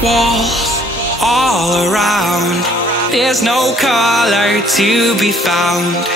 Walls all around. There's no color to be found.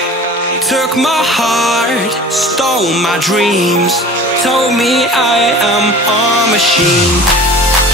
Took my heart, stole my dreams, told me I am a machine.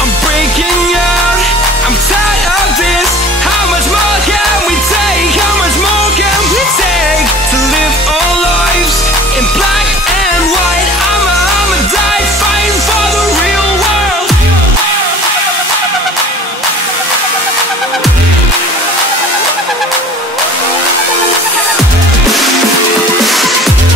I'm breaking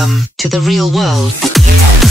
Welcome to the real world.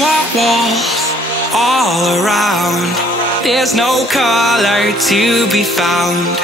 White walls all around. There's no color to be found.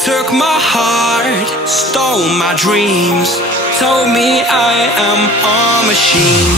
Took my heart, stole my dreams, told me I am a machine.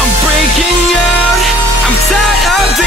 I'm breaking out, I'm tired of this.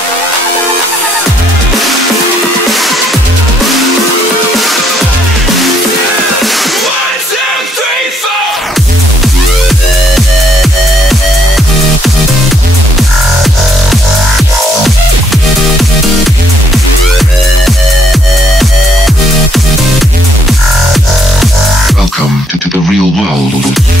Real world.